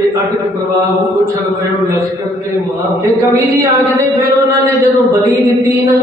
ਤੇ ਅਟਕ ਪ੍ਰਵਾਹ ਉਛਲ ਭਇਓ ਲਸ਼ਕਰ ਕੇ ਮਾਂ ਤੇ ਕਵੀ ਜੀ ਆਖਦੇ ਫਿਰ ਉਹਨਾਂ ਨੇ ਜਦੋਂ ਬਲੀ ਦਿੱਤੀ ਨਾ,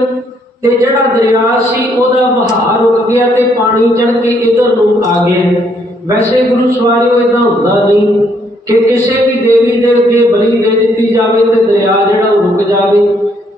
ਤੇ ਜਿਹੜਾ ਦਰਿਆ ਸੀ ਉਹਦਾ ਵਹਾਅ ਰੁਕ ਗਿਆ ਤੇ ਪਾਣੀ ਚੜ ਕੇ ਇਧਰ ਨੂੰ ਆ ਗਿਆ। ਵੈਸੇ ਗੁਰੂ ਸਵਾਰਿਓ ਇਦਾਂ ਹੁੰਦਾ ਨਹੀਂ ਕਿ ਕਿਸੇ ਵੀ ਦੇਵੀ ਦੇ ਅੱਗੇ ਬਲੀ ਦੇ ਦਿੱਤੀ ਜਾਵੇ ਤੇ ਦਰਿਆ ਜਿਹੜਾ ਉਹ ਰੁਕ ਜਾਵੇ।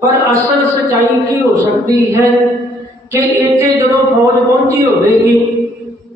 ਪਰ ਅਸਲ ਸਚਾਈ ਕੀ ਹੋ ਸਕਦੀ ਹੈ ਕਿ ਇੱਥੇ ਜਦੋਂ ਫੌਜ ਪਹੁੰਚੀ ਹੋਵੇਗੀ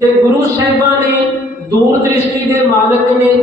ਤੇ ਗੁਰੂ ਸਾਹਿਬਾਂ ਨੇ ਦੂਰ ਦ੍ਰਿਸ਼ਟੀ ਦੇ ਮਾਲਕ ਨੇ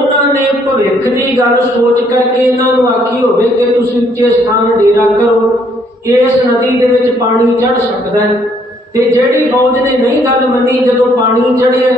ਉਹਨਾਂ ਨੇ ਭਵਿੱਖ ਦੀ ਗੱਲ ਸੋਚ ਕਰਕੇ ਇਹਨਾਂ ਨੂੰ ਆਖੀ ਹੋਵੇ ਕਿ ਤੁਸੀਂ ਉੱਚੇ ਸਥਾਨ ਡੇਰਾ ਕਰੋ ਇਸ ਨਦੀ ਦੇ ਵਿੱਚ ਪਾਣੀ ਚੜ ਸਕਦਾ ਹੈ। ਤੇ ਜਿਹੜੀ ਫੌਜ ਨੇ ਨਹੀਂ ਗੱਲ ਮੰਨੀ, ਜਦੋਂ ਪਾਣੀ ਚੜਿਆ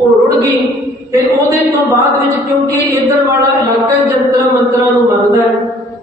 ਉਹ ਰੁੜ ਗਈ। ਤੇ ਉਹਦੇ ਤੋਂ ਬਾਅਦ ਵਿੱਚ ਕਿਉਂਕਿ ਇਧਰ ਵਾਲਾ ਇਲਾਕਾ ਜੰਤਰ ਮੰਤਰਾਂ ਨੂੰ ਮੰਨਦਾ ਹੈ,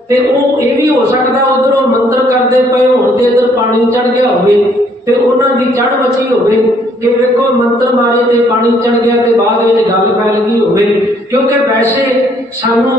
ਤੇ ਉਹ ਇਹ ਵੀ ਹੋ ਸਕਦਾ ਉਧਰੋਂ ਮੰਤਰ ਕਰਦੇ ਪਏ ਹੋਣ ਤੇ ਇਧਰ ਪਾਣੀ ਚੜ ਗਿਆ ਹੋਵੇ, ਤੇ ਉਹਨਾਂ ਦੀ ਚੜ ਮਚੀ ਹੋਵੇ, ਕਿ ਵੇਖੋ ਮੰਤਰ ਮਾਰੇ ਤੇ ਪਾਣੀ ਚੜ ਗਿਆ ਤੇ ਬਾਅਦ ਵਿੱਚ ਗੱਲ ਫੈਲ ਗਈ ਹੋਵੇ। ਕਿਉਂਕਿ ਵੈਸੇ ਸਾਨੂੰ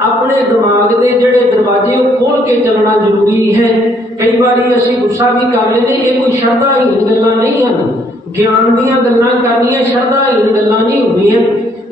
ਆਪਣੇ ਦਿਮਾਗ ਦੇ ਜਿਹੜੇ ਦਰਵਾਜ਼ੇ ਉਹ ਖੋਲ ਕੇ ਚੱਲਣਾ ਜ਼ਰੂਰੀ ਹੈ। ਕਈ ਵਾਰੀ ਅਸੀਂ ਗੁੱਸਾ ਵੀ ਕਰ ਲੈਂਦੇ, ਇਹ ਕੋਈ ਸ਼ਰਧਾਹੀਨ ਗੱਲਾਂ ਨਹੀਂ ਹਨ। ਗਿਆਨ ਦੀਆਂ ਗੱਲਾਂ ਕਰਨੀਆਂ ਸ਼ਰਧਾਹੀਨ ਗੱਲਾਂ ਨਹੀਂ ਹੁੰਦੀਆਂ।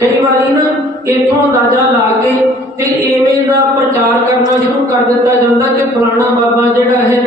ਕਈ ਵਾਰੀ ਨਾ ਇਥੋਂ ਅੰਦਾਜ਼ਾ ਲਾ ਕੇ ਤੇ ਐਵੇਂ ਦਾ ਪ੍ਰਚਾਰ ਕਰਨਾ ਸ਼ੁਰੂ ਕਰ ਦਿੱਤਾ ਜਾਂਦਾ ਕਿ ਫਲਾਣਾ ਬਾਬਾ ਜਿਹੜਾ ਹੈ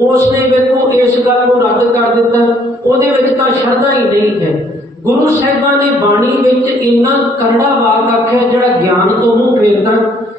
ਉਸ ਨੇ ਵੇਖੋ ਇਸ ਗੱਲ ਨੂੰ ਰੱਦ ਕਰ ਦਿੱਤਾ। ਉਹਦੇ ਵਿੱਚ ਤਾਂ ਸ਼ਰਧਾ ਹੀ ਨਹੀਂ ਹੈ। ਗੁਰੂ ਸਾਹਿਬਾਂ ਨੇ ਬਾਣੀ ਵਿੱਚ ਇੰਨਾ ਕਰੜਾ ਵਾਕ ਆਖਿਆ ਜਿਹੜਾ ਗਿਆਨ ਤੋਂ ਮੂੰਹ ਫੇਰਦਾ।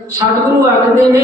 ਸਤਿਗੁਰੂ ਆਖਦੇ ਨੇ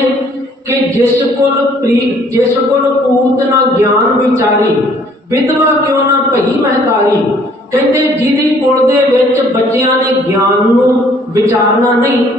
ਕਿ ਜਿਸ ਕੋਲ ਪ੍ਰੀ, ਜਿਸ ਕੋਲ ਪੂਤ ਨਾ ਗਿਆਨ ਵਿਚਾਰੀ, ਵਿਧਵਾ ਕਿਉਂ ਨਾ ਭਈ ਮਹਤਾਰੀ? ਕਹਿੰਦੇ ਜਿਹਦੀ ਕੁਲ ਦੇ ਵਿੱਚ ਬੱਚਿਆਂ ਨੇ ਗਿਆਨ ਨੂੰ ਵਿਚਾਰਨਾ ਨਹੀਂ,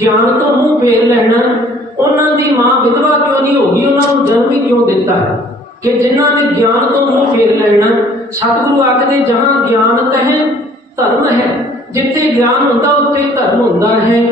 ਗਿਆਨ ਤੋਂ ਮੂੰਹ ਫੇਰ ਲੈਣਾ। ਉਹਨਾਂ ਦੀ ਮਾਂ ਵਿਧਵਾ ਕਿਉਂ ਨਹੀਂ ਗਈ? ਉਹਨਾਂ ਨੂੰ ਜਨਮ ਹੀ ਕਿਉਂ ਦਿੱਤਾ? ਹੈ ਕਿ ਜਿਨ੍ਹਾਂ ਨੇ ਗਿਆਨ ਤੋਂ ਮੂੰਹ ਫੇਰ ਲੈਣਾ, ਸਤਿਗੁਰੂ ਆਖਦੇ, ਜਹਾਂ ਗਿਆਨ ਕਹੇ ਧਰਮ ਹੈ। ਜਿੱਥੇ ਗਿਆਨ ਹੁੰਦਾ, ਉੱਥੇ ਧਰਮ ਹੁੰਦਾ ਹੈ।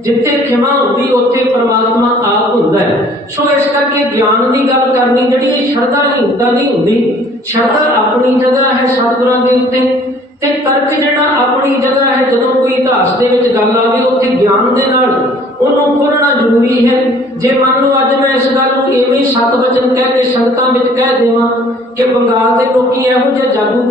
ਜਿੱਥੇ ਖਿਮਾ ਹੁੰਦੀ, ਉੱਥੇ ਪ੍ਰਮਾਤਮਾ ਆਪ ਹੁੰਦਾ ਹੈ। ਸੋ ਇਸ ਕਰਕੇ ਗਿਆਨ ਦੀ ਗੱਲ ਕਰਨੀ, ਜਿਹੜੀ ਇਹ ਸ਼ਰਧਾ ਨਹੀਂ ਹੁੰਦਾ, ਨਹੀਂ ਹੁੰਦੀ। ਸ਼ਰਧਾ ਆਪਣੀ ਜਗ੍ਹਾ ਹੈ ਸਤਿਗੁਰਾਂ ਦੇ ਉੱਤੇ। ਤੇ ਤਰਕ ਜਿਹੜਾ ਆਪਣੀ ਜਗ੍ਹਾ ਹੈ, ਜਦੋਂ ਕੋਈ ਇਤਿਹਾਸ ਦੇ ਵਿੱਚ ਗੱਲ ਆਵੇ, ਉੱਥੇ ਗਿਆਨ ਦੇ ਨਾਲ ਉਹਨੂੰ ਖੋਲਣਾ ਜ਼ਰੂਰੀ ਹੈ। ਜੇ ਮੰਨ ਲਓ ਅੱਜ ਮੈਂ ਇਸ ਗੱਲ ਨੂੰ ਐਵੇਂ ਸਤ ਵਚਨ ਕਹਿ ਕੇ ਸੰਗਤਾਂ ਵਿੱਚ ਕਹਿ ਦੇਵਾਂ ਕਿ ਬੰਗਾਲ ਦੇ ਲੋਕੀ ਇਹੋ ਜਿਹਾ ਜਾਦੂ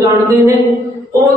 ਜਾਣਦੇ ਨੇ। ਉਹ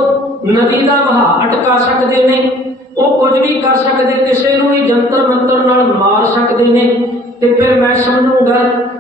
ਨਦੀ ਦਾ ਵਹਾਅ ਅਟਕਾ ਸਕਦੇ ਨੇ, ਉਹ ਕੁਝ ਵੀ ਕਰ ਸਕਦੇ, ਕਿਸੇ ਨੂੰ ਵੀ ਜੰਤਰ ਮੰਤਰ ਨਾਲ ਮਾਰ ਸਕਦੇ ਨੇ। ਤੇ ਫਿਰ ਮੈਂ ਸਮਝੂੰਗਾ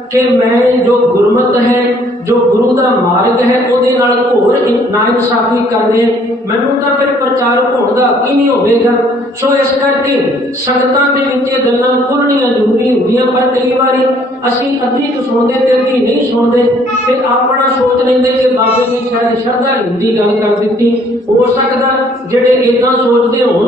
ਕਿ ਮੈਂ ਜੋ ਗੁਰਮਤ ਹੈ, ਜੋ ਗੁਰੂ ਦਾ ਮਾਰਗ ਹੈ, ਉਹਦੇ ਨਾਲ ਘੋਰ ਨਾ ਇਨਸਾਫੀ ਕਰਨੇ ਮੈਨੂੰ ਤਾਂ ਫਿਰ ਪ੍ਰਚਾਰਕ ਹੋਣ ਦਾ ਹੱਕ ਨਹੀਂ ਹੋਵੇਗਾ। ਸੋ ਇਸ ਕਰਕੇ ਸੰਗਤਾਂ ਦੇ ਵਿੱਚ ਇਹ ਗੱਲਾਂ ਖੁੱਲਣੀਆਂ ਜ਼ਰੂਰੀ ਹੁੰਦੀਆਂ, ਪਰ ਕਈ ਵਾਰੀ ਅਸੀਂ ਅੱਧੀ ਕੁ ਸੁਣਦੇ ਤੇ ਅੱਧੀ ਨਹੀਂ ਸੁਣਦੇ। ਤੇ ਆਪਣਾ ਸੋਚ ਲੈਂਦੇ ਕਿ ਬਾਬੇ ਨੇ ਸ਼ਾਇਦ ਸ਼ਰਧਾ ਹਿੰਦੀ ਗੱਲ ਕਰ ਦਿੱਤੀ। ਹੋ ਸਕਦਾ ਜਿਹੜੇ ਇਦਾਂ ਸੋਚਦੇ ਹੋਣ,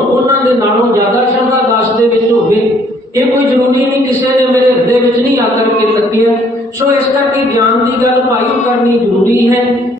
ਉਹਨਾਂ ਦੇ ਨਾਲੋਂ ਜ਼ਿਆਦਾ ਸ਼ਰਧਾ ਦਾਸ ਦੇ ਵਿੱਚ ਹੋਵੇ। ਇਹ ਕੋਈ ਜ਼ਰੂਰੀ ਨਹੀਂ ਕਿਸੇ ਨੇ